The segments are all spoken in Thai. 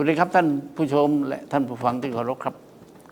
สวัสดีครับท่านผู้ชมและท่านผู้ฟังที่เคารพครับ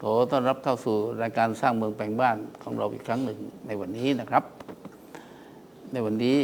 ขอต้อนรับเข้าสู่รายการสร้างเมืองแปลงบ้านของเราอีกครั้งหนึ่งในวันนี้นะครับ ในวันนี้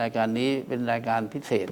รายการนี้เป็นรายการพิเศษ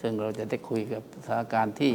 ซึ่งเราจะได้คุยกับสถานการณ์ที่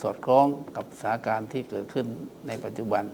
สอดคล้องกับสถานการณ์ที่เกิดขึ้นในปัจจุบัน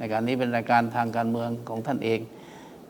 รายการนี้เป็นรายการทางการเมืองของท่านเอง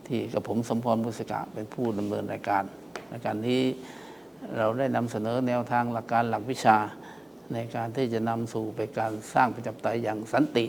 ที่กับผมสมพรบุษกะเป็นผู้ดำเนินรายการรายการนี้เราได้นำเสนอแนวทางหลักการหลักวิชา ในการที่จะนำสู่ไปการสร้างประชาธิปไตยอย่างสันติ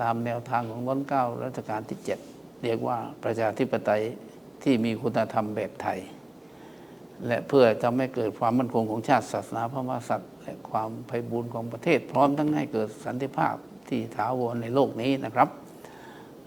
ตามแนวทางของร้นเก้ารัชกาลที่ 7 เรียกว่าประชาธิปไตยที่มีคุณธรรมแบบไทย และเพื่อจะไม่เกิดความมั่นคงของชาติศาสนาพระมหากษัตริย์ และความไพบูรย์ของประเทศ พร้อมทั้งให้เกิดสันติภาพที่ถาวรในโลกนี้นะครับ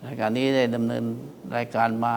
รายการนี้ได้ดำเนินรายการมา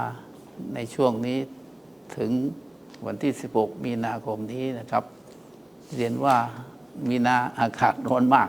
ในช่วงนี้ถึงวันที่ 16 มีนาคมนี้นะครับ เรียนว่า มีนาอากาศร้อนมาก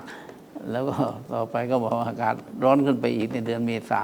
แล้วก็ต่อไปก็บอกว่าอากาศร้อนขึ้นไปอีกในเดือนเมษา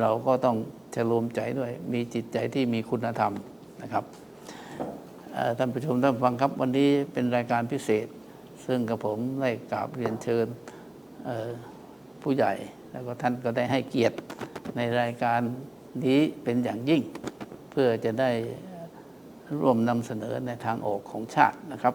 เราก็ต้องจะรวมใจด้วย มีจิตใจที่มีคุณธรรมนะครับท่านผู้ชมท่านฟังครับวันนี้เป็นรายการพิเศษ ซึ่งกับผมได้กราบเรียนเชิญผู้ใหญ่ แล้วก็ท่านก็ได้ให้เกียรติในรายการนี้เป็นอย่างยิ่ง เพื่อจะได้ร่วมนำเสนอในทางออกของชาตินะครับ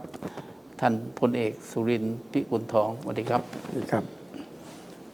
ท่านพลเอกสุรินทร์พิกุลทองสวัสดีครับครับ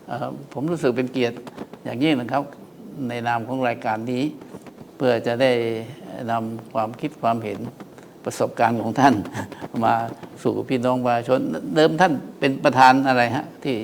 เอ่อผมรู้สึกเป็นเกียรติอย่างยิ่งนะครับ ในนามของรายการนี้ เพื่อจะได้นำความคิดความเห็นประสบการณ์ของท่าน มาสู่พี่น้องประชาชน เดิมท่านเป็นประธานอะไรฮะที่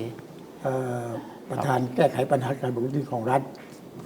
เอ่อประธานแก้ไขปัญหาการบุกรุกที่ของรัฐ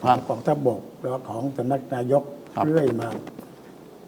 ครับของทัพบกแล้วก็ของสำนักนายกครับเรื่อยมา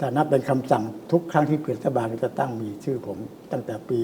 แต่นับเป็นคำสั่งทุกครั้งที่เปลี่ยนรัฐบาลก็จะตั้งมีชื่อผม ตั้งแต่ปี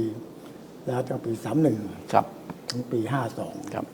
แล้วตั้งปี 31 ครับ ถึงปี 52 ครับ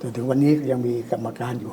จนถึงวันนี้ก็ยังมีกรรมการอยู่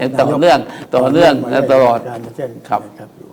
ยังต่อเนื่องต่อเนื่องและตลอดการเช่นครับนะครับอยู่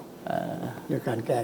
เรื่องการแก้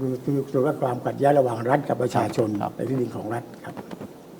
ดูดูดูว่าความขัดแย้งระหว่างรัฐกับประชาชนครับในที่ดินของรัฐครับ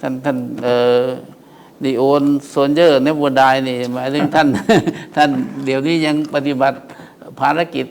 ท่านท่านเอ่อดีโอนโซนเจอร์เนบวดายนี่หมายถึงท่าน ท่านเดี๋ยวนี้ยังปฏิบัติภารกิจ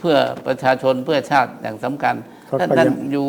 เพื่อประชาชนเพื่อชาติอย่างสำคัญครับท่านก็ยังท่านอยู่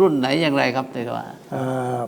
รุ่นไหนอย่างไรครับในตัวเอ่อ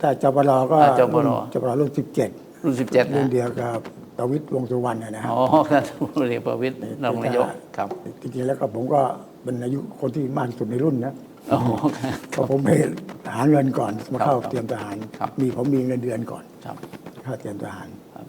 ถ้าจปรก็อ่าจปรจปรรุ่น17รุ่นสิบเจ็ดรุ่นนะเดียวกับประวิตรวงษ์สุวรรณนะฮะอ๋อท่านพลเอกประวิตรรองนายกครับจริงๆแล้วก็ผมก็เป็นอายุคนที่มากที่สุดในรุ่นนะโอ้โหเพราะผมไปหาเงินก่อนมาเข้าครับเตรียมทหารครับมีผมมีเงินเดือนก่อนครับเข้าเตรียมทหารครับ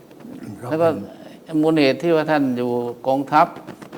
แล้วก็มูลเหตุที่ว่าท่านอยู่กองทัพ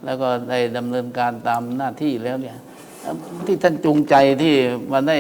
แล้วก็ได้ดำเนินการตามหน้าที่แล้วเนี่ยเอ่อที่ท่านจูงใจที่มาได้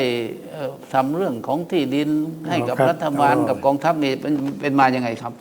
เอ่อทำเรื่องของที่ดินให้กับรัฐบาลกับกองทัพนี่เป็นเป็นมายังไงครับ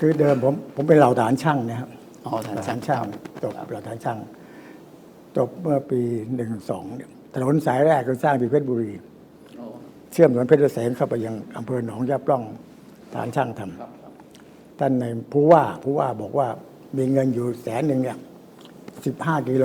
คือเดิมผมผมเป็นเหล่าทหารช่างนะครับอ๋อทหารเหล่าทหารช่าช่างงจบเหล่าทหารช่างจบเมื่อปีหนึ่งสองถนนสายแรกก็สร้างที่เพชรบุรี เชื่อมถนนเพชรเกษมเข้าไปยังอำเภอหนองยาปล่องทหารช่างทำท่านในผู้ว่าผู้ว่าบอกว่ามีเงินอยู่แสนหนึ่งเนี่ย สิบห้ากิโล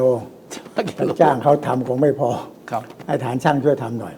ถ้าจ้างเขาทำคงไม่พอครับให้ฐานช่างช่วยทำหน่อย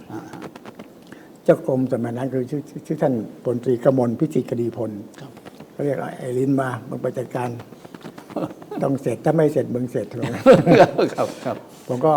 เจ้ากรมสมัยนั้นคือชื่อชื่อชื่อท่านพลตรีกมลพิจิตรคดีพลครับเขาเรียกว่าไอ้ลินมามึงไปจัดการต้องเสร็จถ้าไม่เสร็จมึงเสร็จลงครับครับ ผมก็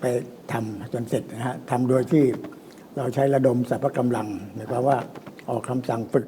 ไปทำจนเสร็จนะฮะทำโดยที่เราใช้ระดมสรรพกำลังหมายความว่าออกคำสั่งฝึก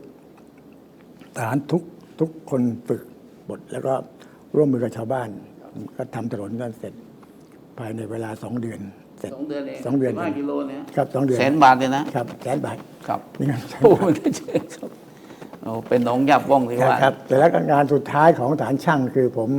ทหารทุกทุกคนฝึกบทแล้วก็ร่วมมือกับชาวบ้าน ก็ทำถนนกันเสร็จ ภายในเวลาสองเดือนเสร็จสองเดือนเองสองเดือนห้ากิโลเนี่ยครับสองเดือนแสนบาทเลยนะครับแสนบาทครับนี่ครับโอ้โหได้เจอครับโอ้เป็นหนองยับว่องที่ว่าครับแต่แล้วก็งานสุดท้ายของฐานช่างคือผม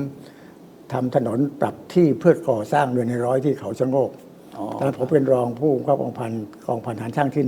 ทำถนนปรับที่เพื่อก่อสร้างเรือนในร้อยที่เขาชะโงกอ๋อตอนนั้นผมเป็นรองผู้บังคับกองพันกองพันฐานช่างที่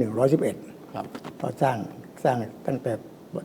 111ครับก็สร้างสร้างตั้งแต่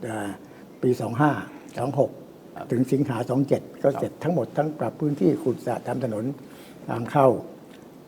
เอ่อปี 25 26 ถึงสิงหา27ก็เสร็จทั้งหมดทั้งปรับพื้นที่ขุดสระทำถนนทางเข้า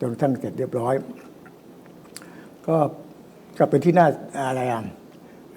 จนกระทั้งเสร็จเรียบร้อย ก็ก็เป็นที่น่าอะไรอะ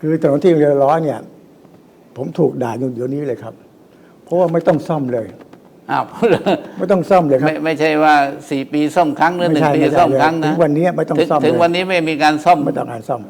คือถนนที่เรียบร้อยเนี่ย ผมถูกด่าอยู่เดี๋ยวนี้เลยครับ เพราะว่าไม่ต้องซ่อมเลยอ้าวไม่ต้องซ่อมเลยครับ ไม่ไม่ใช่ว่าสี่ปีซ่อมครั้งหรือหไม่นึ่งใช่ปีไม่ใช่ซ่อมครั้งเลยนะถึงวันนี้ไม่ต้องถึงซ่อมถึงเลยวันนี้ไม่มีการซ่อมไม่ต้องการซ่อม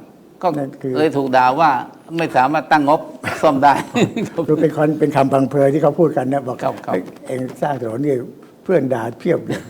ก็นั่นคือเลยถูกด่าว่าไม่สามารถตั้งงบซ่อมได้คือเป็นคนเป็นคำพังเพยที่เขาพูดกันนะบอกครับครับเอ้ยเองสร้างถนนนี่เพื่อนด่าเพียบเลย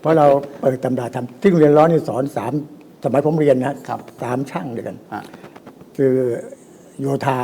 เพราะเราเปิดตำราทำที่โรงเรียนร้อนนี่สอนสามฉสมัยผมเรียนนะครับสามช่างด้วยกันอะคือโยธา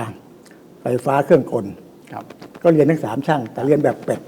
ไฟฟ้าเครื่องกลครับก็เรียนทั้งสามช่าง แต่เรียนแบบเป็ด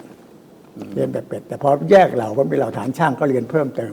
เรียนแบบเป็ด แต่พอแยกเหล่าก็เป็นเหล่าฐานช่างก็เรียนเพิ่มเติม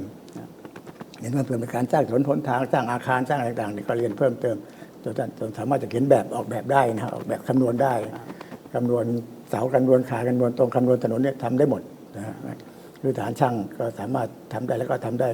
เรียนเพิ่มเติมในการสร้างถนนหนทางสร้างอาคารสร้างอะไรต่างๆนี่ก็เรียนเพิ่มเติมจนจนสามารถจะเขียนแบบออกแบบได้นะฮะออกแบบคำนวณได้คำนวณเสาคำนวณขาคำนวณตรงคำนวณถนนเนี่ยทำได้หมดนะฮะคือฐานช่างก็สามารถทำได้แล้วก็ทำได้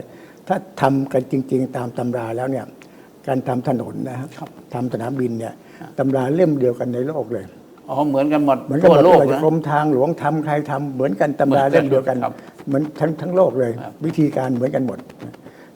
ถ้าทำกันจริง ๆ ตามตำราแล้วเนี่ยการทำถนนนะครับทำสนามบินเนี่ยตำราเล่มเดียวกันในโลกเลยอ๋อเหมือนกันหมดเหมือนกันทั่วหมดโลกเลยนะกรมทางหลวงทำใครทำเหมือนกันตำราเหมือนกันเล่มเดียวกันครับเหมือนทั้งทั้งโลกเลยครับวิธีการเหมือนกันหมด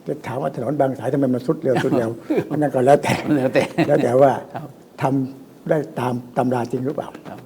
จะถามว่าถนนบางสายทำไมมันสุดเร็วสุดเร็วอันนั่นก็แล้วแต่แล้วแต่แล้วแต่ว่าครับทำได้ตามตำราจริงหรือเปล่าครับ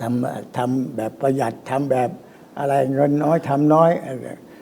ทำทำแบบประหยัดทำแบบอะไรเงินน้อยทำน้อยเออ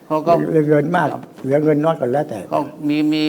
เขาก็เหลือเงินมาก เหลือเงินน้อยก็แล้วแต่ก็มีมี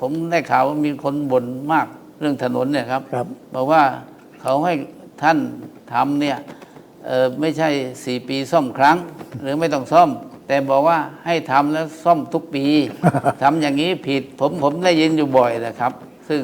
ผมได้ข่าวว่ามีคนบ่นมากเรื่องถนนเนี่ยครับครับบอกว่าเขาให้ท่านทำเนี่ยเอ่อไม่ใช่สี่ปีซ่อมครั้ง หรือไม่ต้องซ่อม แต่บอกว่าให้ทำแล้วซ่อมทุกปีทำอย่างนี้ผิดผมผมได้ยินอยู่บ่อยนะครับ ซึ่ง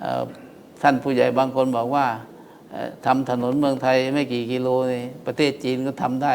เอ่อท่านผู้ใหญ่บางคนบอกว่าเอ่อทำถนนเมืองไทยไม่กี่กิโลนี่ประเทศจีนก็ทำได้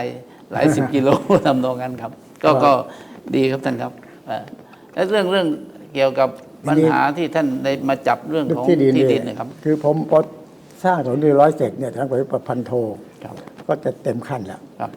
หลายสิบกิโลทำนองนั้นครับ ก็ครับก็ดีครับท่านครับเอ่อและเรื่องเรื่องเกี่ยวกับปัญหาที่ท่านได้มาจับเรื่องของที่ดินที่เนี่ดิยนนะครับ คือผมพอสร้างถนนเรียบร้อยเสร็จเนี่ยทางบริษัทพันโทครับก็จะเต็มขั้นแล้วครับ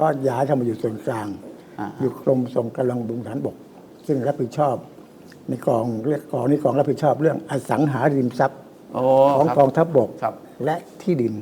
ก็ย้ายเข้ามาอยู่ส่วนกลางอ่าอยู่กรมส่งกำลังบำรุงฐานบก ซึ่งรับผิดชอบ ในกองเรียกกองนี้กองรับผิดชอบเรื่องอสังหาริมทรัพย์โอ้ของครับกองทัพบกครับและที่ดิน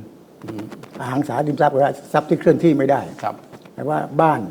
อสังหาริมทรัพย์หรือว่าทรัพย์ที่เคลื่อนที่ไม่ได้ครับแต่ว่าบ้าน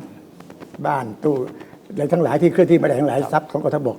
บ้านตู้อะไรทั้งหลายที่เคลื่อนที่ไม่ได้ทั้งหลายทรัพย์ของกองทัพบก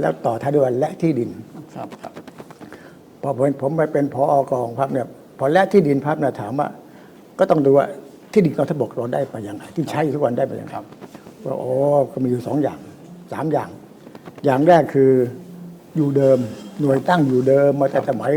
แล้วต่อท้ายด้วยว่าและที่ดินครับครับพอผมผมไปเป็นพออกองพับเนี่ยพอและที่ดินพับเนี่ยถามว่า ก็ต้องดูว่า ที่ดินกองทัพบกเราได้ไปยังไงที่ใช้อยู่ทุกวันได้ไปยังไงครับว่าโอ้ก็มีอยู่สองอย่างสามอย่าง อย่างแรกคืออยู่เดิมหน่วยตั้งอยู่เดิมมาแต่สมัย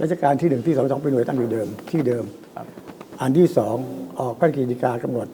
รัชกาลที่หนึ่งที่สองสองเป็นหน่วยตั้งอยู่เดิมที่เดิมครับอันที่สองออกพระกฤษฎีกากำหนด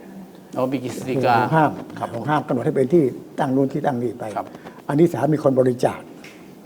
เอามีกิจขสิกาองห้ามครับของห้ามกำหนดให้เป็นที่ตั้งนู้นที่ตั้งนี่ไปครับอันที่สามมีคนบริจาค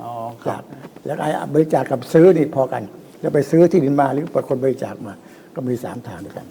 อ๋อครัจาบกแล้วไอ้บริจาคกับซื้อนี่พอกัน แล้วไปซื้อที่ดินมาหรือเป็นคนบริจาคมา ก็มีสามทางด้วยกัน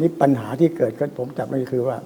นี่ปัญหาที่เกิดขึ้นผมจับไม่คือว่า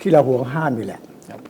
ที่เราห่วงห้ามนี่แหละครับ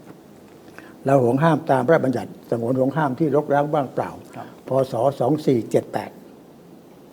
เราห่วงห้ามตามพระราชบัญญัติสงวนห่วงห้ามที่รกร้างว่างเปล่าครับพศสองสี่เจ็ดแปด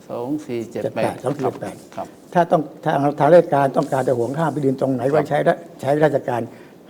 สองสี่เจ็ดแปดสองสี่ครับเจ็ดแปดครับถ้าต้องทางทางราชการต้องการจะห่วงห้ามที่ดินตรงไหนไว้ใช้ได้ใช้ราชการ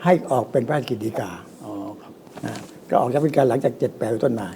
ให้ออกเป็นพระราชกิจฎีกาอ๋อครับนะก็ออกจากเป็นการหลังจาก7 8ต้นมา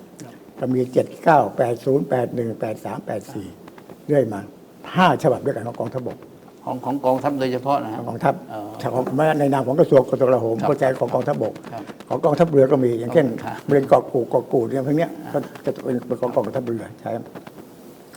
ก็มี7 9 8 0 8 1 8 3 8 4เรื่อยมา5ฉบับด้วยกันของกองทัพบก ของของกองทัพโดยเฉพาะนะคขรัอบงกองทัพอ๋อของไม่ในนามของกระทรวงกระทรวงกลาโหมครับเข้าใจของกองทัพบกครับของกองทัพเรือก็มีอย่างเช่นครับบริเวณเกาะกู่เกาะกู่เนี่ยพวกเนี้ยก็จะเป็นเป็นของกองทัพเรือใช่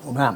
ห่วงห้าม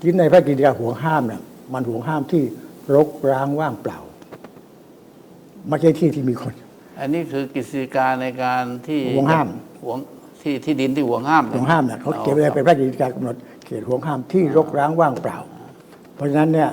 ที่ในพระกิจฎีกาห่วงห้ามเนี่ยมันห่วงห้ามที่รกร้างว่างเปล่าไม่ใช่ที่ที่มีคน อันนี้คือกิจสิกาในการที่ห่วงห้ามห่วงที่ที่ดินที่ห่วงห้ามห่วงห้ามเนี่ยเขาเก็บไว้เป็นพระราชกิจการกำหนดเขตห่วงห้ามที่รกร้างว่างเปล่า เพราะฉะนั้นเนี่ย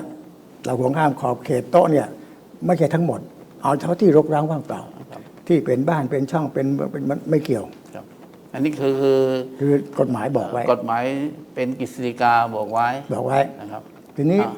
เราห่วงห้ามขอบเขตโต๊ะเนี่ยไม่ใช่ทั้งหมด เอาเฉพาะที่รกร้างว่างเปล่า ที่เป็นบ้านเป็นช่องเป็นเป็นมันไม่เกี่ยวครับอันนี้คือคือคือกฎหมายบอกไว้ กฎหมายเป็นกิจสิกาบอกไว้บอกไว้นะครับ ทีนี้อ่า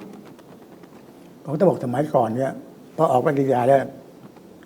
ผมต้องบอกสมัยก่อนเนี่ยพอออกปฏิญาแล้ว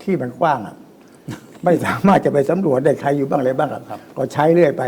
ที่มันกว้างอะไม่สามารถจะไปสำรวจได้ใครอยู่บ้างอะไรบ้างอะก็ใช้เรื่อยไป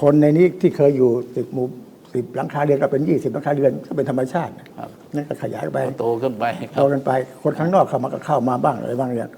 คนในนี้ที่เคยอยู่สิบหมู่ สิบหลังคาเรือนก็เป็นยี่สิบหลังคาเรือนก็เป็นธรรมชาติครับ นั่นก็ขยายไปโตขึ้นไปคโตรับกันไป คนข้างนอกเข้ามาก็เข้ามาบ้างอะไรบ้างเนี่ย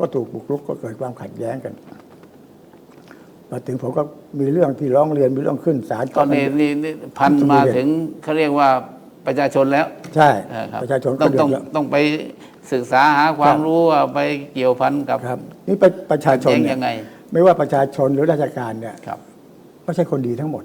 ก็ถูกบุกรุกก็เกิดความขัดแย้งกันมาถึงผมก็มีเรื่องที่ร้องเรียนมีเรื่องขึ้นศาลตอนนี้นี่นี่พันมาถึงเขาเรียกว่าประชาชนแล้ว ใช่เออครับประชาชนต้ก็องเดือต้องดร้อนต้องไปศึกษาหาความครับรู้ว่าไปเกี่ยวพันกับครับนี่ประประชาชนแย้งเนี่ยังไง ไม่ว่าประชาชนหรือราชการเนี่ยครับไม่ใช่คนดีทั้งหมด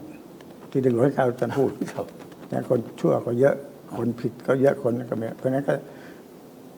ที่ได้หลวงให้การท่านพูดครับนะคนชั่วก็เยอะคนผิดก็เยอะคนก็ไม่เพราะฉะนั้นก็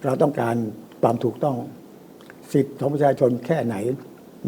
เราต้องการความถูกต้องสิทธิ์ของประชาชนแค่ไหน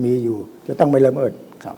มีอยู่ จะต้องไม่ละเมิดครับ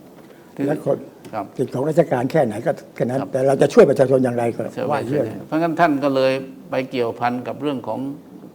และคนครับสิทธิ์ของราชการแค่ไหนก็แค่นั้นครับแต่เราจะช่วยประชาชนอย่างไรก็เชื่อว่าไว้เรื่องเพราะงั้นท่านก็เลยไปเกี่ยวพันกับเรื่องของ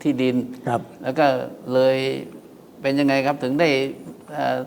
ที่ดินครับ แล้วก็เลยเป็นยังไงครับถึงได้เอ่อ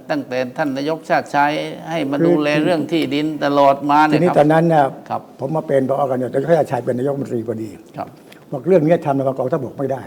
ตั้งแต่ท่านนายกชาติชัยให้มาดูแลเรื่องที่ดินตลอดมาทีเนี่ยนี้ครับ ตอนนั้นเนี่ยครับผมมาเป็นพอกันเนี่ยตอนข้าชายเป็นนายกรัฐมนตรีพอดีครับบอกเรื่องนี้ทำในกองทัพบกไม่ได้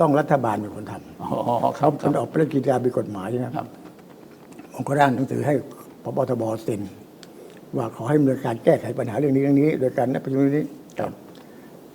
ต้องรัฐบาลเป็นคนทำอ๋อคเขารับคเป็รันบ ออกเป็นกิจการมีกฎหมายใช่ไหมครับ ผมก็ร่างหนังสือให้พบทบเซ็นว่าขอให้ดำเนินการแก้ไขปัญหาเรื่องนี้เรื่องนี้ โดยการนับประชุมนี้ครับ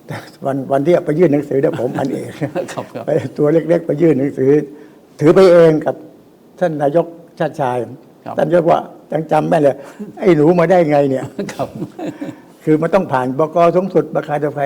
แต่วันวันที่ไปยื่นหนังสือเนี่ยผมพันเอกครับครับ ไปตัวเล็กๆ ไปยื่นหนังสือ ถือไปเองกับ ท่านนายกชาติชายครับท่านยกว่ายังจำแม่นเลย ไอ้หนูมาได้ไงเนี่ยครับ คือมันต้องผ่านบกสูงสุดบคาตไฟ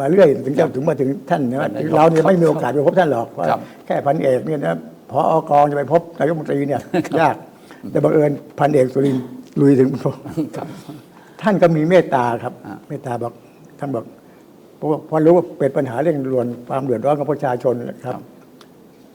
มาเรื่อยถึงจะถึงมาถึงท่านนะท่านนายกเราเนี่ยไม่มีโอกาสไปพบท่านหรอกเพราะครับแค่พันเอกเนี่ยนะพออกองจะไปพบนายกรัฐมนตรีเนี่ยยากแต่บังเอิญพันเอกสุรินทร์ลุยถึงพบครับท่านก็มีเมตตาครับอ่าเมตตาบอกท่านบอกเพราะว่าพอรู้ว่าเป็นปัญหาเร่งด่วนความเดือดร้อนของประชาชนนะครับ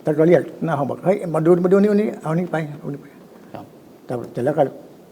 ท่านก็เรียกหน้าห้องบอกเฮ้ยมาดูมาดูนี่วันนี้เอานี่ไปเอานี่ไปครับแต่แต่แล้วก็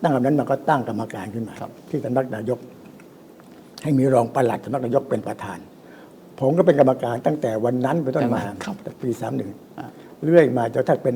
ตั้งคำนั้นมันก็ตั้งกรรมการขึ้นมาครับที่สำนักนายก ให้มีรองปลัดสำนักนายกเป็นประธาน ผมก็เป็นกรรมการตั้งแต่วันนั้นเป็นต้นมาครับตั้งแต่ปีสามหนึ่งอ่าเรื่อยมาจนถ้าเป็น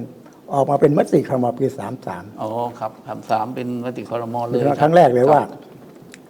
ออกมาเป็นมติครมปีสามสามอ๋อครับคำสามเป็นมติคอรมอเลยครั้งแรกเลยว่า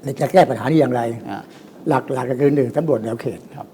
เราจะแก้ปัญหานี้อย่างไรอ่าหลักหลักก็คือหนึ่งสำรวจแนวเขตครับ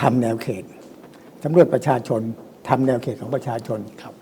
ทำแนวเขตสำรวจประชาชน ทำแนวเขตของประชาชนครับ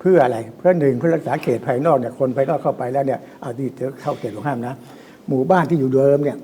เพื่ออะไรเพื่อหนึ่งเพื่อรักษาเขตภายนอกเนี่ยคนภายนอกเข้าไปแล้วเนี่ยเอาที่เธอเข้าเขตของห้ามนะ หมู่บ้านที่อยู่เดิมเนี่ย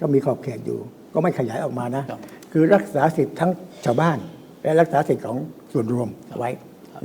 ก็มีขอบเขตอยู่ ก็ไม่ขยายออกมานะครับคือรักษาสิทธิ์ทั้งชาวบ้าน และรักษาสิทธิ์ของส่วนรวมไว้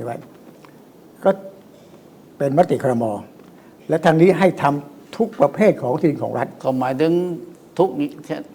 ไว้ ก็เป็นมติครมและทางนี้ให้ทำทุกประเภทของที่ดินของรัฐก็หมายถึงทุก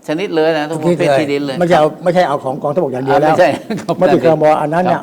ชนิดเลยนะทุกประเภทที่ดินเลยไม่ใช่เอาไม่ใช่เอาของกองทัพบกอย่างเดียวอ่าแล้วไม่ใช่ครับมติครมอันนั้นเนี่ย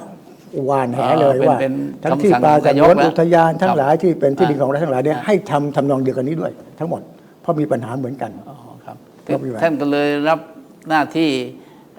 ครับหวานแหเลยอ่าเป็นว่าเป็นทั้งที่คำสั่งป่าสนางยกวนแล้วอุทยานทั้คงรับหลายที่เป็นที่ดินอ่าของรัฐทั้งหลายเนี่ยอ่าให้ทำทำนองเดียวกันนี้ด้วย ทั้งหมดเพราะมีปัญหาเหมือนกันอ๋อครับครับพี่หวานท่านก็เลยรับหน้าที่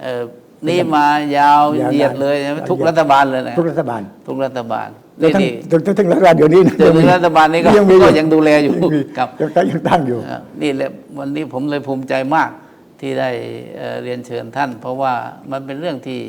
เอ่อนี่มายาวยาวนานเหยียดเลยนะทุกยาวรัฐบาลเลยนะทุกรัฐบาลทุกรัฐบาลแล้วนี่ทั้งนี่ทั้งทั้งรัฐบาลเดี๋ยวนี้นะเดี๋ยวนี้รัฐบาลนี้ก็มีก็ยังดูแลอยู่งมีครับยังตั้งยังตั้งอยู่เอ่อนี่แหละวันนี้ผมเลยภูมิใจมากที่ได้เอ่อเรียนเชิญท่าน เพราะว่ามันเป็นเรื่องที่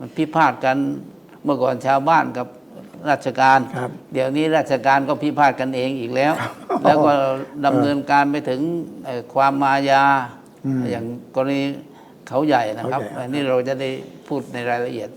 มันพิพาทกัน เมื่อก่อนชาวบ้านกับราชการ ครับเดี๋ยวนี้ราชการก็พิพาทกันเองอีกแล้ว แล้วก็ดำเนินการไปถึงเอ่อความมายาอืมอย่างกรณีเขาใหญ่นะครับ เขาใหญ่ อันนี้เราจะได้พูดในรายละเอียด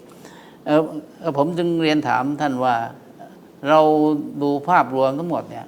เอ่อเอ่อผมจึงเรียนถามท่านว่าเราดูภาพรวมทั้งหมดเนี่ย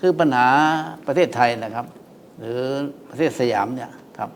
คือปัญหาประเทศไทยนะครับ หรือประเทศสยามเนี่ยครับ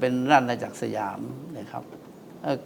เป็นราชอาณาจักรสยามนะครับเอ่อ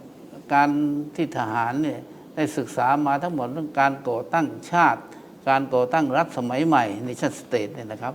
การที่ทหารเนี่ย ได้ศึกษามาทั้งหมดเรื่องการก่อตั้งชาติ การก่อตั้งรัฐสมัยใหม่ nation state เนี่ยนะครับ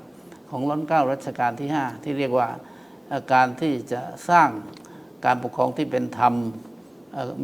ของรัชเก้ารัชกาลที่ 5 ที่เรียกว่าการที่จะสร้างการปกครองที่เป็นธรรม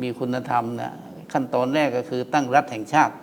มีคุณธรรมนี่ยขั้นตอนแรกก็คือตั้งรัฐแห่งชาติ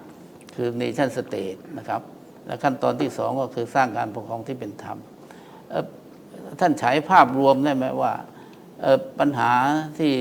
คือ nation state นะครับ และขั้นตอนที่สองก็คือสร้างการปกครองที่เป็นธรรมท่านฉายภาพรวมได้ไหมว่าปัญหาที่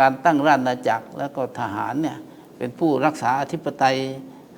การตั้งราชอาณาจักรแล้วก็ทหารเนี่ย เป็นผู้รักษาอธิปไตย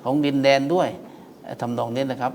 ของดินแดนด้วยเอ่อทำนองนี้นะครับ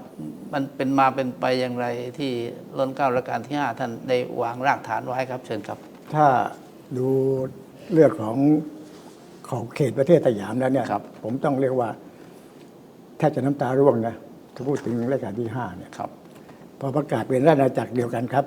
มันเป็นมาเป็นไปอย่างไรที่รัชเก้ารัชกาลที่ 5 ท่านได้วางรากฐานไว้ครับ เชิญครับ ถ้าดูเรื่องของของเขตประเทศสยามแล้วเนี่ยครับผมต้องเรียกว่าแทบจะน้ำตาร่วงนะถ้าพูดถึงรายการที่ห้าเนี่ยครับพอประกาศเป็นราชอาณาจักรเดียวกันครับ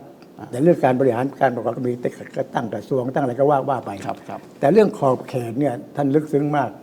แต่เรื่องการบริหารการปกครองก็มีก็ตั้งกระทรวงตั้งอะไรก็ว่าว่าไปครับครับ แต่เรื่องขอบเขตเนี่ยท่านลึกซึ้งมากครับ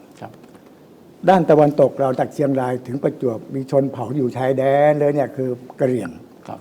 ด้านตะวันตกเราจากเชียงรายถึงประจวบมีชนเผ่าอยู่ชายแดนเลยเนี่ยคือกะเหรี่ยงครับ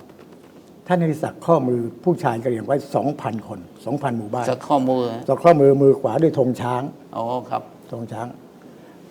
ท่านให้สักข้อมือผู้ชายกะเหรี่ยงไว้2,000คน2,000หมู่บ้านสักข้อมูลสักข้อมือมือขวาด้วยธงช้างอ๋อครับธงช้าง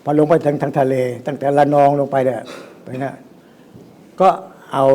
พอลงไปทางทางทะเล ตั้งแต่ละนองลงไปเนี่ยไปนะก็เอา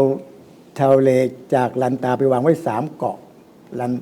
ทะเลจากลันตาไปวางไว้สามเกาะลัน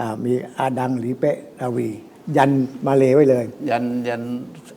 อ่ามีอาดังหลีเปะราวี ยันมาเลไว้เลย ยันยัน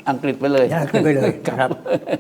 อังกฤษไปเลยยันขึ้นไปเลยนะครับ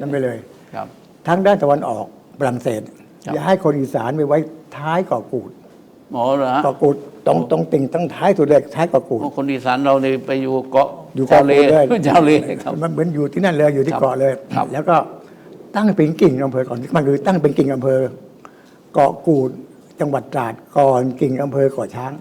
นั่นไปเลยครับทั้งด้านตะวันออกฝรั่งเศสครับอย่าให้คนอีสานไปไว้ท้ายเกาะกูดหมอเหรอฮะเกาะกูดตรงตรงติ่งตั้งท้ายสุดเลยท้ายเกาะกูดเพราะคนอีสานเราเนี่ยไปอยู่เกาะอยู่เจ้าเกาะเลกูดเลยเจ้าเลครับมันเหมือนอยู่ที่นั่นเลยอยู่ที่ครับเกาะเลยครับแล้วก็ตั้งเป็นกิ่งอำเภอก่อนมันคือตั้งเป็นกิ่งอำเภอ เกาะกูดจังหวัดตราดก่อนกิ่งอำเภอเกาะช้าง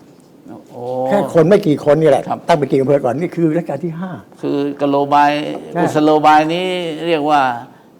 โอ้ แค่คนไม่กี่คนนี่แหละ ครับ ตั้งเป็นกิ่งอำเภอก่อนนี่คือรัชกาลที่ห้า คือกะโลบายใช่ กุศโลบายนี้เรียกว่า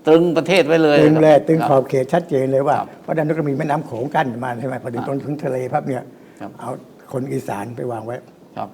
ตรึงประเทศไว้เลยตึงเลยตึงครับขอบเขตชัดเจนเลยว่าครับเพราะด้านนู้นก็มีแม่น้ำโขงกั้นมาใช่ไหมพอถึงตรงถึงทะเลพับเนี่ยครับ เอาคนอีสานไปวางไว้ ครับ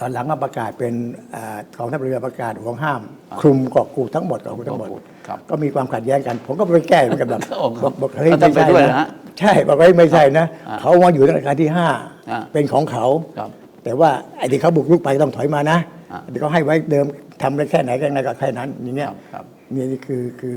ตอนหลังมาประกาศเป็นอ่ากองทัพเรือประกาศห่วงห้าม คลุมเกาะกูดทั้งหมดเกาะกูดทั้งหมด เกาะกูดครับ ก็มีความขัดแย้งกัน ผมก็ไปแก้เหมือนกันแบบโอ้โหบอกบอกเฮ้ยแล้วท่าไม่นไปใช่ด้วยนะนะฮะใช่บอกว่าไม่ใช่นะอ่าเขามาอยู่ในรัชกาลที่ห้าอ่าเป็นของเขาครับแต่ว่าไอ้ที่เขาบุกรุกไปต้องถอยมานะอ่าไอ้ที่เขาให้ไว้เดิมทำได้แค่ไหนแค่ไหนก็แค่นั้นอย่างเงี้ยครับครับนี่นี่คือคือ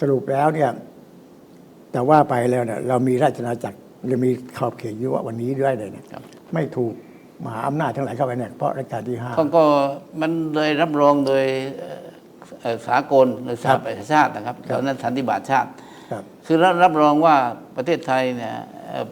สรุปแล้วเนี่ยแต่ว่าไปแล้วเนี่ยเรามีราชอาณาจักรเรามีขอบเขตอยู่ว่าวันนี้ด้วยเลยเนี่ยครับไม่ถูกมหาอำนาจทั้งหลายเข้าไปเนี่ยเพราะรัชกาลที่ห้าก็ก็มันเลยรับรองโดยเอ่อเอ่อ สากลหรือสหประชาชาตินะครับครับตอนนั้นสันติบาตชาติครับคือรับรับรองว่าประเทศไทยเนี่ยเอ่อ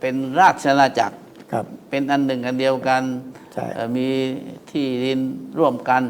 เป็นราชอาณาจักรครับเป็นอันหนึ่งอันเดียวกันใช่เอ่อมีที่ดินร่วมกัน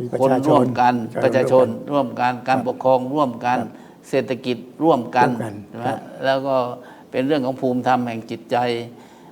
มีประคนชาชนร่วมกันใช่ประชาชนร่วมกันการปกครองร่วมกันครับเศรษฐกิจร่วมกันร่วมกันใช่ไหมครับแล้วก็เป็นเรื่องของภูมิธรรมแห่งจิตใจ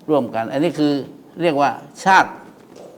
ร่วมกัน อันนี้คือเรียกว่าชาติ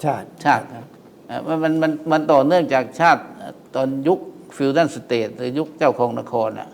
ชาติชาติครับเอ่อมันมันมันมันต่อเนื่องจากชาติเอ่อ ตอนยุคฟิวดันสเตทหรือยุคเจ้าครองนครอะ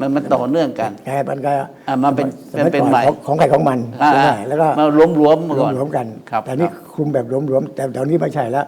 มันมันต่อเนื่องกันแกมันก็อะมาเป็นสมัยเป็นก่อใหม่ของของใครของมันอ่าใช่ไหมแล้วก็มารวมรวมๆมาก่อนรวมๆกันครับแต่นี่ครับคุมแบบรวมๆแต่ตอนนี้ไม่ใช่แล้ว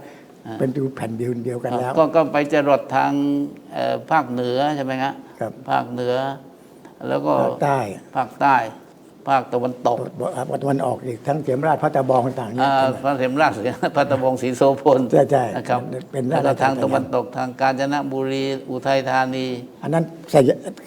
เป็นดูแผ่นเดียวเดียวกันแล้ว ก็ก็ไปจรดทางเอ่อภาคเหนือใช่ไหมครับครับภาคเหนือ แล้วก็ภาคใต้ภาคใต้ ภาคตะวันตกตะวันออกอีกทั้งเขียมราชพัตตาบองต่างๆเนี่ยอ่าพระเถมราชเสียพระตะบงศรีโสพลใช่ใช่นะครับเป็นแล้วก็ราชทางการตะวันตกทางกาญจนบุรีอุทัยธานี อันนั้นใส่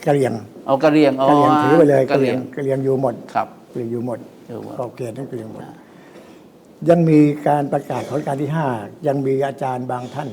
กะเหรี่ยงเอากระเรียงกะเหรี่ยงถือไปเลยกกะระเหเรีรี่ยยงงกะเหรี่ยงอยู่หมดครับกะเหรี่ยงอยู่หมดอยู่หมดขอบเขตทั้งกะเหรี่ยงหมด ยังมีการประกาศของรัชการที่ห้ายังมีอาจารย์บางท่าน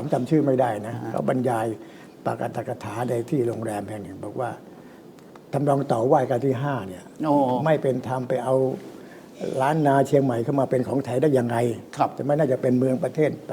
ผมจำชื่อไม่ได้นะเขาบรรยายปากาตกถาในที่โรงแรมแห่งหนึ่งบอกว่า ทำนองต่อว่ารัชการที่ห้าเนี่ยโอ้ไม่เป็นธรรมไปเอาล้านนาเชียงใหม่เข้ามาเป็นของไทยได้ยังไงครับ จะไม่น่าจะเป็นเมืองประเทศไป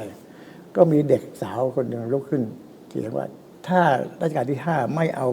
ก็มีเด็กสาวคนหนึ่งลุกขึ้นเถียงว่าถ้ารัชกาลที่ห้าไม่เอา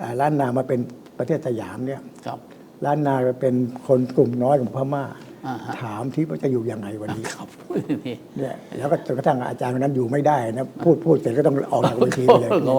อ่าล้านนามาเป็นประเทศสยามเนี่ยครับล้านนาเป็นคนกลุ่มน้อยของพม่าอ่าฮะ ถามที่ว่าจะอยู่ยังไงวันนี้ครับนี่เนี่ยแล้วก็จนกระทั่งอาจารย์คนนั้นอยู่ไม่ได้นะพูดพูดเสร็จก็ต้องออกจากเวทีไปเลยโอ้โห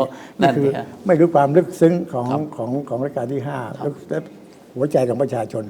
นั่นี่นคือสิฮะไม่รู้ความลึกซึ้งของครับของของรัชกาลที่ห้าลึกและหัวใจของประชาชน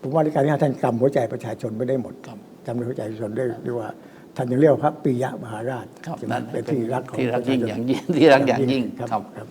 ผมว่ารัชกาลที่ห้าท่านกำหัวใจประชาชนไม่ได้หมดครับจำในหัวใจประชาชนได้เรียกว่าท่านยังเรียกว่าพระปิยมหาราชครับใช่ไหมนั่นเป็นที่รักของที่รักประชยิ่งชนอย่างยิ่งที่รักอย่างยิ่งครับครับครับ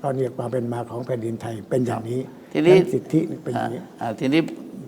ก็เนี่ยความเป็นมาของแผ่นดินไทยเป็นอย่างนี้ทีนี้สิทธิเป็นอย่างนี้อ่าทีนี้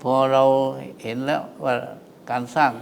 พอเราเห็นแล้วว่าการสร้าง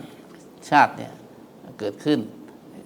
ชาติเนี่ยเกิดขึ้น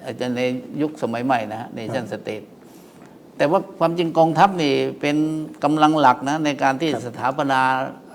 อาจจะในยุคสมัยใหม่นะฮะในชั้นสเตทแต่ว่าความจริงกองทัพนี่เป็นกำลังหลักนะในการที่สถาปนา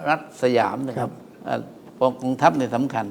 รัฐสยามนะคครัรับบอ่ากองทัพเนี่ยสำคัญ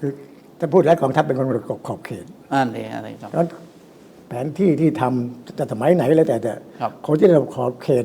คือถ้าพูดแล้วกองทัพเป็นคนกำหนดขอบเขตอันนี้อะไรครับเพราะฉะนั้นแผนที่ที่ทำจะสมัยไหนแล้วแต่แต่ครับคนที่เราขอบเขต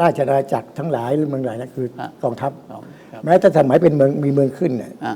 ราชอาณาจักรทั้งหลายหรือเมืองหลายนั่นคือฮะกองทัพครับครับ แม้แต่สมัยเป็นเมืองมีเมืองขึ้นเนี่ยอะ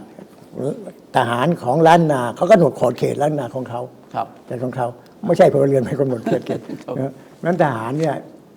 ทหารของล้านนาเขาก็หนวดขอบเขตล้านนาของเขาครับแต่ของเขาไม่ใช่พลเรือนไปกำหนดเขตเขตครับ นะนั้นทหารเนี่ย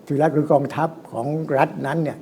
ถือแล้วคือกองทัพของรัฐนั้นเนี่ย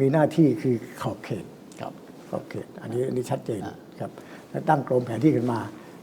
มีหน้าที่คือขอบเขต ครับ ขอบเขตอันนี้อันนี้ชัดเจนครับแล้วตั้งกรมแผนที่ขึ้นมา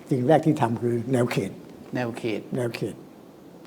สิ่งแรกที่ทำคือแนวเขต แนวเขต แนวเขตแน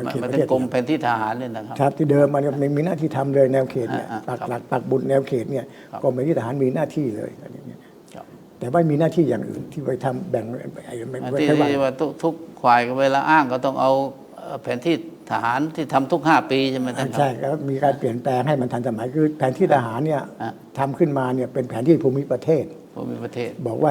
วมันเขตมันประเป็เทนศกรมเนี่ยแผนที่ทหารเลยนะครับ ครับที่เดิมมันมีมีหน้าที่ทำเลยแนวเขตเนี่ยอ่าปักครับหลักปักบุญแนวเขตเนี่ยครับ กรมแผนที่ทหารมีหน้าที่เลยอันนี้เนี่ยครับแต่ไม่มีหน้าที่อย่างอื่นที่ไปทำแบ่งไอ้ไม่อันไม่ที่ใช่ว่าที่ว่าทุกทุกฝ่ายก็เวลาอ้างก็ต้องเอาเอ่อแผนที่ทหารที่ทำทุกห้าปีใช่ไหมท่านคใช่รับครับมีการเปลี่ยนแปลงให้มันทันสมัยคือแผนที่ทหารเนี่ยอะ ทำขึ้นมาเนี่ยเป็นแผนที่ภูมิประเทศภูมิประเทศ บอกว่า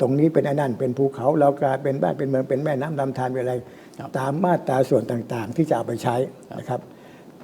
ตรงนี้เป็นไอ้นั่นเป็นภูเขาเรากลายเป็นบ้านเป็นเมืองเป็นแม่น้ำลำธารเป็นอะไรครับ ตามมาตราส่วนต่างๆ ที่จะเอาไปใช้นะครับ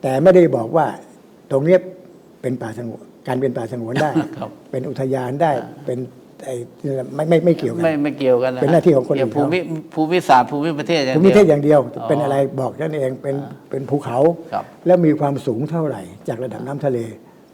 แต่ไม่ได้บอกว่าตรงเนี้ยเป็นป่าสงวนการเป็นป่าสงวนได้ครับเป็นอุทยานได้เป็นไอ้ไม่ไม่ไม่เกี่ยวกันไม่ไม่เกี่ยวกันนะเป็นหน้าที่ของคนอื่นเกี่ยวภูมิภูมิศาสตร์ภูมิประเทศอย่างภูเดีมิยวประเทศอย่างเดียวอ๋อเป็นอะไรบอกนั่นเองเป็นเป็นภูเขาครับแล้วมีความสูงเท่าไหร่ จากระดับน้ำทะเล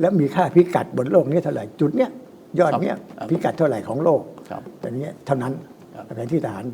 แล้วมีค่าพิกัดบนโลกนี้เท่าไหร่จุดเนี้ยยอดเนี้ยครับพิกัดเท่าไหร่ของโลกครับแต่นี้เท่านั้นครับแผนที่ทหาร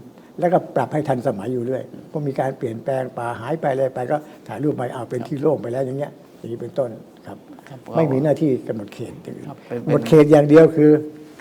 แล้วก็ปรับให้ทันสมัยอยู่เรื่อยพอมีการเปลี่ยนแปลงป่าหายไปอะไรไปก็ถ่ายรูปไปเอาเป็นที่โล่งไปแล้วอย่างเงี้ยอย่างนี้เป็นต้นครับครับไม่มีหน้าที่กำหนดเขตอย่างอื่นครับเป็นกำหนดเขตอย่างเดียวคือ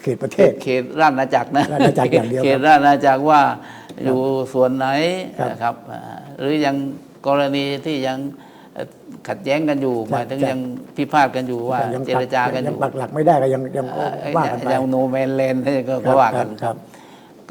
เขตประเทศ เขตราชอาณาจักรนะราชอาณาจักรอย่างเดียวเขตราชอาณาจักรว่าอยู่ส่วนไหนครับนะครับอ่าหรือยังกรณีที่ยังเอ่อขัดแย้งกันอยู่หมายถึงใช่ยังพิพาทกันอยู่ว่ายังเจรจากันอยังยู่ปักหลักไม่ได้ก็ยังยังเอ่อว่ากันไปยังโนแมนแลนด์ก็ครัก็บว่ากัน ครับ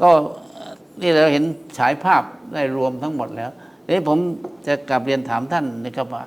ก็ นี่เราเห็นฉายภาพได้รวมทั้งหมดแล้วนี่ผมจะกลับเรียนถามท่านนะครับว่า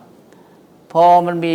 พอมันมี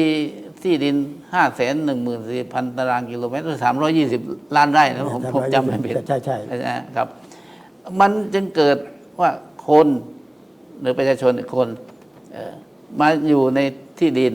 ที่ดินห้าแสนหนึ่งหมื่นสี่พันตารางกิโลเมตรหรือสามร้อยี่สิบล้านไร่นะผมผมจำไม่ผิดใช่ใช่ครับ มันจึงเกิดว่าคนหรือประชาชนอีกคนเอ่อมาอยู่ในที่ดิน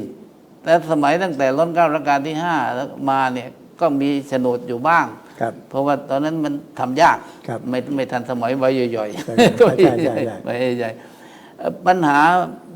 และสมัยตั้งแต่รัชกาลรัชกาลที่ห้าแล้วมาเนี่ยก็มีโฉนดอยู่บ้าง ครับเพราะว่าตอนนั้นมันทำยากครับไม่ไม่ทันสมัยใบใหญ่ใช่ๆใช่ใช่ใช่ใบใหญ่ๆเอ่อปัญหา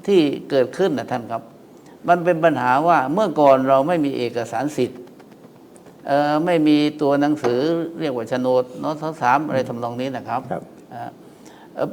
ที่เกิดขึ้นนะท่านครับ มันเป็นปัญหาว่าเมื่อก่อนเราไม่มีเอกสารสิทธิ์เอ่อไม่มีตัวหนังสือเรียกว่าโฉนดนอทสามอะไรทำนองนี้นะครับครับเอ่อเอ่อ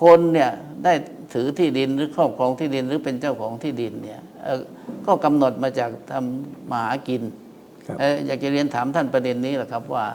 คนเนี่ยได้ถือที่ดินหรือครอบครองที่ดินหรือเป็นเจ้าของที่ดินเนี่ยเอ่อก็กำหนดมาจากทำมาหากินครับเอ่ออยากจะเรียนถามท่านประเด็นนี้แหละครับว่า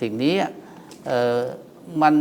สิ่งนี้เอ่อมัน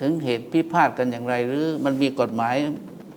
ถึงเหตุพิพาทกันอย่างไร หรือมันมีกฎหมาย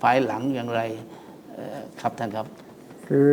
ภายหลังอย่างไรเอ่อครับท่านครับ คือ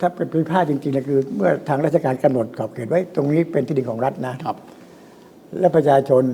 ถ้าเป็นพิพาทจริงๆนะคือ เมื่อทางราชการกำหนดขอบเขตไว้ ตรงนี้เป็นที่ดินของรัฐนะครับ และประชาชน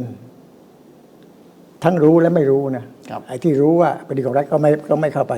ทั้งรู้และไม่รู้นะครับไอ้ที่รู้ว่าเป็นดินของรัฐก็ไม่ก็ไม่เข้าไป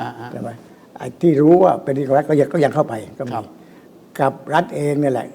อ่าฮะใช่ไหมไอ้ที่รู้ว่าเป็นดินของรัฐก็ยังก็ยังเข้าไปก็มีครับ กับรัฐเองเนี่ยแหละ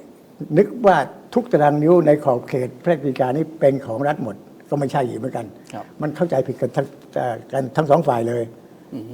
นึกว่าทุกตารางนิ้วในขอบเขตพระราชกิจการนี้เป็นของรัฐหมด ก็ไม่ใช่อีกเหมือนกัน ครับ มันเข้าใจผิดกันทั้งเอ่อกันทั้งสองฝ่ายเลย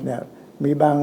เนี่ยมีบาง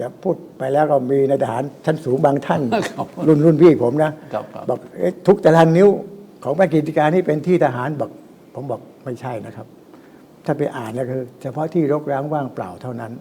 จะพูดไปแล้วก็มีในทหารชั้นสูงบางท่าน ครับรุ่นรุ่นพี่ผมนะครับครับ บอกเอ๊ะทุกตารางนิ้วของพระกิจการนี่เป็นที่ทหารบอกผมบอกไม่ใช่นะครับ ถ้าไปอ่านแล้วคือ เฉพาะที่รกร้างว่างเปล่าเท่านั้น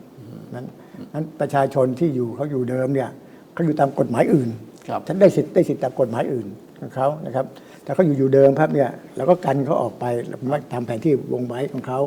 นั้นนั้นประชาชนที่อยู่เขาอยู่เดิมเนี่ย เขาอยู่ตามกฎหมายอื่นครับฉันได้สิทธิ์ได้สิทธิ์ตามกฎหมายอื่นของเขานะครับ แต่เขาอยู่อยู่เดิมครับเนี่ยเราก็กันเขาออกไปแล้วมาทำแผนที่วงไว้ของเขา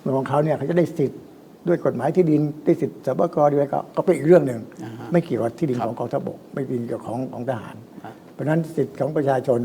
เมื่อของเขาเนี่ยเขาจะได้สิทธิ์ด้วยกฎหมายที่ดินได้สิทธิ์สปกรด้วยก็ก็เป็นอีกเรื่องหนึ่งอ่าฮะไม่เกี่ยวกับที่ดินครับของกองทัพบกไม่เกี่ยวกับของของทหารอะเพราะฉะนั้นสิทธิ์ของประชาชน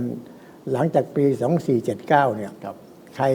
หลังจากปี 2479 เนี่ยครับใคร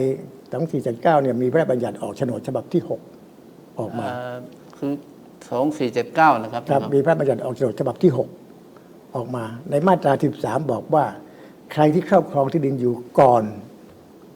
2479 เนี่ยมีพระราชบัญญัติออกโฉนดฉบับที่ 6 ออกมาเอ่อคือ สองสี่เจ็ดเก้านะครับครับท่านมีพระราชบัญญัติออกโฉนดฉบับที่ 6 ออกมาในมาตรา 13 บอกว่า ใครที่ครอบครองที่ดินอยู่ก่อน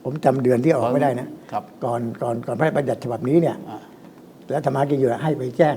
ผมจำเดือนที่ออกไม่ได้นะครับก่อนก่อนก่อนพระราชบัญญัติฉบับนี้เนี่ยอะแล้วธรรมากินอยู่ให้ไปแจ้ง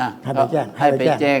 อะให้ไปแจ้งให้ไปให้ไปแจ้แจ้งง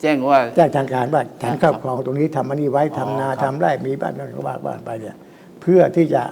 แจ้งว่าแจ้งทางการว่าฉันครอบครองตรงนี้ทำอันนี้ไว้ทำนาอ๋อครับทำไร่มีบ้านนั่นก็ว่าบ้านไปเนี่ย เพื่อที่จะ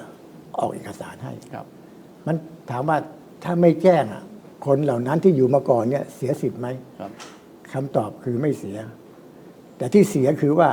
ออกเอกสารให้ครับ มันถามว่าถ้าไม่แจ้งอะ คนเหล่านั้นที่อยู่มาก่อนเนี่ยเสียสิทธิ์ไหมครับคำตอบคือไม่เสีย แต่ที่เสียคือว่า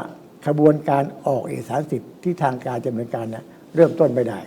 ขบวนการออกเอกสารสิทธิ์ที่ทางการจะดำเนินการเนี่ยเริ่มต้นไม่ได้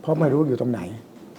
เพราะไม่รู้อยู่ตรงไหน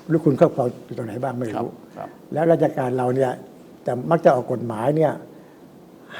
หรือคุณครอบครองอยู่ตรงไหนบ้างไม่ครับรู้ครับแล้วราชการเราเนี่ยจะมักจะออกกฎหมายเนี่ย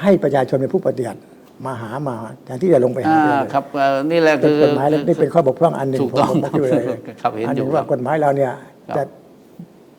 ให้ประชาชนเป็นผู้ปฏิบัติมาหามาแทนที่จะลงไปหาอ่าเองเลยครับเอ่อนี่แหละเป็คืนอกฎหมายแล้วนี่เป็นข้อบกพร่องอันหนึ่งถูกต้องผมผมพูดเลยครับเห็นอันอหยู่นึ่งคว่ารับกฎหมายเราเนี่ยครับจะ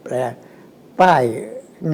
แปล ป้าย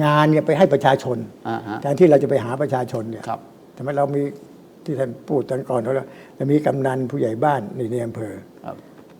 งานเนี่ยไปให้ประชาชนอ่าฮะ แทนที่เราจะไปหาประชาชนเนี่ยครับทำไมเรามีที่ท่านพูดตอนก่อนเราจะมีกำนันผู้ใหญ่บ้านในในอำเภอ ครับ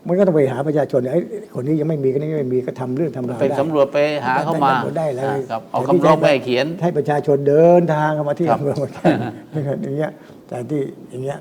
มันก็ต้องไปหาประชาชนเนี่ยไอ้คนนี้ยังไม่มีคนนี้ยังไม่มีก็ทำเรื่องทำราวไปได้สำรวจไปหาเข้ามาได้เลยอ่ครับเอาแต่ที่คำร้องไปให้เขียน ให้ประชาชนเดินทางเข้ามาที่ครับ อำเภอหมดอย่างเงี้ยแต่ที่อย่างเงี้ย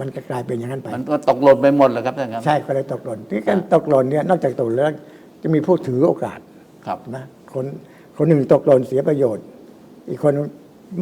มันก็กลายเป็นอย่างนั้นไป มันก็ตกหล่นไปหมดเลยครับท่านครับ ใช่ก็เลยตกหล่นที่การตกหล่นเนี่ยนอกจากตกหล่นแล้วจะมีผู้ถือโอกาสครับ นะ คนคนหนึ่งตกหล่นเสียประโยชน์ อีกคน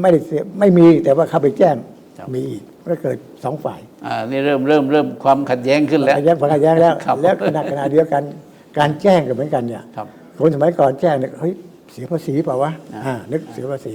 ไม่ได้เสียไม่มีแต่ว่าเข้าไปแจ้งครับมีอีกก็เกิดสองฝ่ายอ่านี่เริ่มเริ่มเริ่มความขัดแย้งขึ้นแล้วขัดแย้งขัดแย้งแล้วครับแล้วขณะขณะเดียวกันการแจ้งก็เหมือนกันเนี่ยครับคนสมัยก่อนแจ้งเนี่ยเฮ้ยเสียภาษีเปล่าวะอ่าอ่านึกเสียภาษี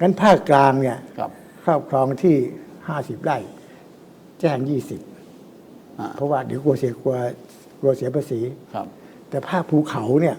งั้นภาคกลางเนี่ยครับครอบครองที่ห้าสิบไร่ แจ้งยี่สิบอ่าเพราะว่าเดี๋ยวกลัวเสียกลัวกลัวเสียภาษีครับ แต่ภาคภูเขาเนี่ย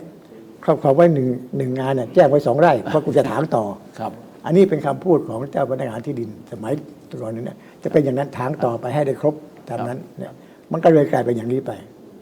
ครอบครองไว้หนึ่งหนึ่งงานเนี่ยแจ้งไว้สองไร่เพราะกูจะถางต่อ ครับ อันนี้เป็นคำพูดของเจ้าพนักงานที่ดิน สมัยก่อนนั้นเนี่ยจะเป็นอย่างนั้นถางต่อไปให้ได้ครบตามนั้นเนี่ยมันก็เลยกลายเป็นอย่างนี้ไป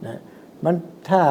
นะมันถ้า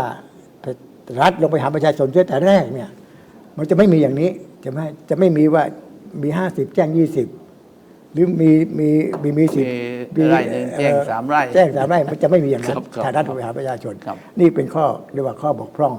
รัฐลงไปหาประชาชนเสียแต่แรกเนี่ย มันจะไม่มีอย่างนี้จะไม่จะไม่มีว่ามีห้าสิบแจ้งยี่สิบหรือมีมีมีมีสิบมีไร่หนึ่งแจ้งสามไร่แจ้งสามไร่มันจะไม่มีอย่างนั้นครับครับถ้ารัฐลงไปหาประชาชน ครับ นี่เป็นข้อเรียกว่าข้อบกพร่อง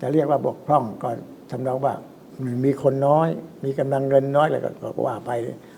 จะเรียกว่าบกพร่องก็ทำนองว่าหนึ่งมีคนน้อย มีกำลังเงินน้อยอะไรก็ก็ว่าไป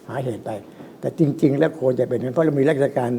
หาเหตุไป แต่จริง ๆ แล้วควรจะเป็นอย่างนั้นเพราะเรามีราชการ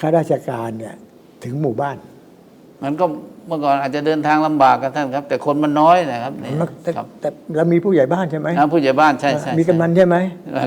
ข้าราชการเนี่ยถึงหมู่บ้านมันก็เมื่อก่อนอาจจะเดินทางลำบากกันท่านครับ แต่คนมันน้อยนะครับนี่มันแต่ครับแต่เรามีผู้ใหญ่บ้านใช่ไหมอ่าผู้ใหญ่บ้านใช่ใช่มีกำนันใช่ไหม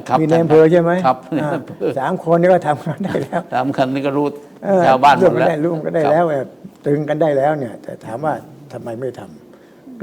ครับมีนายอำเภอใช่ไหมครับอ่าสามคนนี่ก็ทำงานได้แล้วตามคันนี้ก็รู้เออชาวบ้านหมร่วดมกันแล้วได้ร่วมกันได้ครับแล้วแบบตึงกันได้แล้วเนี่ย แต่ถามว่าทำไมไม่ทำ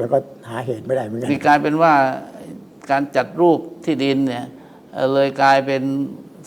แล้วก็หาเหตุไม่ได้เหมือนกันมีกลายเป็นว่าการจัดรูปที่ดินเนี่ยเอ่อเลยกลายเป็น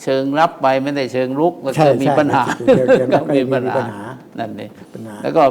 เชิงรับไปไม่ได้เชิงรุกแล้วใช่ก็มีใช่ปัญหาเชิงเชิงรับก็มีปัญหานั่นเอง ปัญหา แล้วก็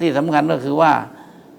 ที่สำคัญก็คือว่า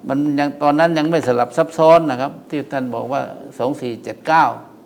มันยังตอนนั้นยังไม่สลับซับซ้อนนะครับ ที่ท่านบอกว่าสองสี่เจ็ดเก้า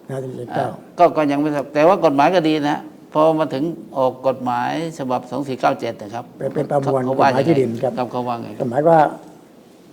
น่าจะเก้าก็ก็ยังไม่สลับแต่ว่ากฎหมายก็ดีนะพอมาถึงออกกฎหมายฉบับสองสี่เก้าเจ็ดนะครับเป็นเป็นประมวลเขากฎว่าหมายที่ดินครับ ครับเขาว่าไงคกรับฎหมายว่า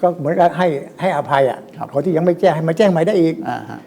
ก็เหมือนกับให้ให้อภัยอะครับคนที่ยังไม่แจ้งให้มาแจ้งใหม่ได้อีกอ่าฮะ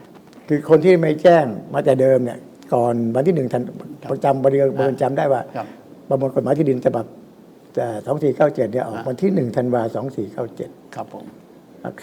คือคนที่ไม่แจ้งมาแต่เดิมเนี่ย ก่อนวันที่หนึ่งทันประจำบริเวณจำได้ว่าครับประมวลกฎหมายที่ดินฉบับสองสี่เก้าเจ็ดเนี่ยออกวันที่หนึ่งธันวาสองสี่เก้าเจ็ดครับผม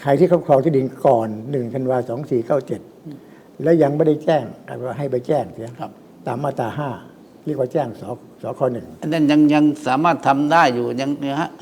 ใครที่ครอบครองที่ดินก่อนหนึ่งธันวาสองสี่เก้าเจ็ดแล้วยังไม่ได้แจ้งก็ให้ไปแจ้งเสียครับตามมาตราห้าเรียกว่าแจ้งสสคหนึ่งอันนั้นยังยังสามารถทำได้อยู่ยัง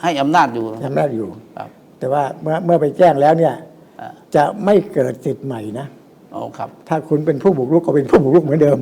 ให้อำนาจอยู่ทำได้อยู่ครับ แต่ว่าเมื่อเมื่อไปแจ้งแล้วเนี่ยอ่าจะไม่เกิดสิทธิ์ใหม่นะอ๋อครับ ถ้าคุณเป็นผู้บุกรุกก็เป็นผู้บุกรุกเหมือนเดิม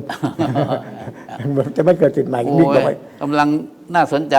จะไม่เกิดสิทธิ์ใหม่โอ้บิ๊กยบอกไว้กำลังน่าสนใจ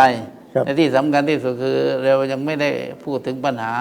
ครับและที่สำคัญที่สุดคือเรายังไม่ได้พูดถึงปัญหา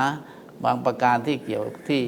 บางประการที่เกี่ยวที่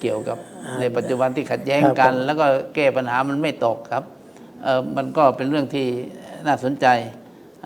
เกี่ยวกับในปัจจุบันที่ขัดแย้งกัน แล้วก็แก้ปัญหามันไม่ตกครับเออมันก็เป็นเรื่องที่น่าสนใจ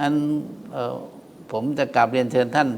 อันเอ่อผมจะกราบเรียนเชิญท่าน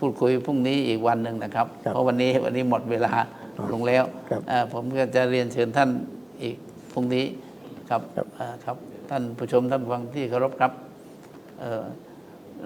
พูดคุยพรุ่งนี้อีกวันหนึ่งนะครับครับ เพราะวันนี้วันนี้หมดเวลาลงแล้วครับเอ่อผมก็จะเรียนเชิญท่านอีกพรุ่งนี้ครับครับเอ่อครับท่านผู้ชมท่านผู้ฟังที่เคารพครับเอ่อ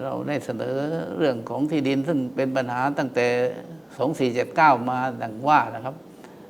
เราได้เสนอเรื่องของที่ดินซึ่งเป็นปัญหาตั้งแต่ 2479 มาดังว่านะครับ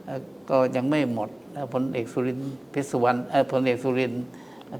เอ่อก็ยังไม่หมดแล้วพลเอกสุรินทร์พิศวรรณเอ่อพลเอกสุรินทร์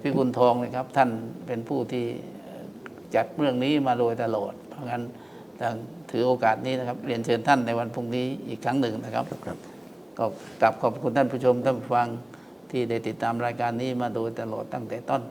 พิกุลทองนะครับ ท่านเป็นผู้ที่เอ่อจัดเรื่องนี้มาโดยตลอดเพราะงั้นทาง ถือโอกาสนี้นะครับ เรียนเชิญท่านในวันพรุ่งนี้อีกครั้งหนึ่งนะครับครับก็กลับขอบคุณท่านผู้ชมท่านผู้ฟังที่ได้ติดตามรายการนี้มาโดยตลอดตั้งแต่ต้น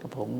กับผม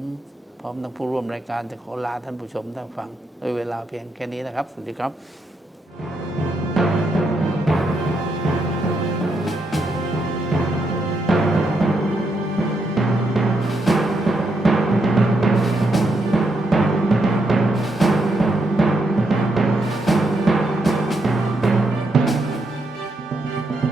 พร้อมทั้งผู้ร่วมรายการจะขอลาท่านผู้ชมท่านผู้ฟังด้วยเวลาเพียงแค่นี้นะครับ สวัสดีครับ